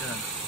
Yeah.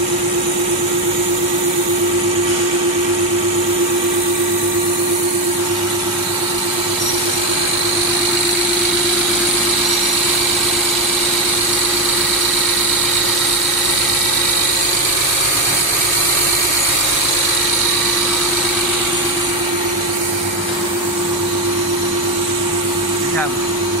have.